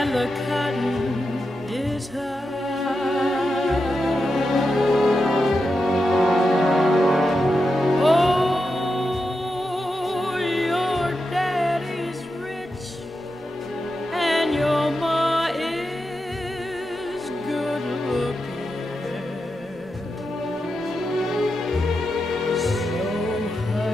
and the cotton is high.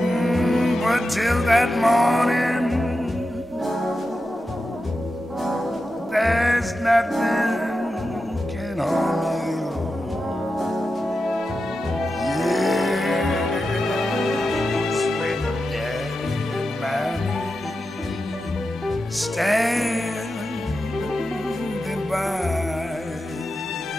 Mm, but Till that morning.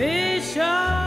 Fecha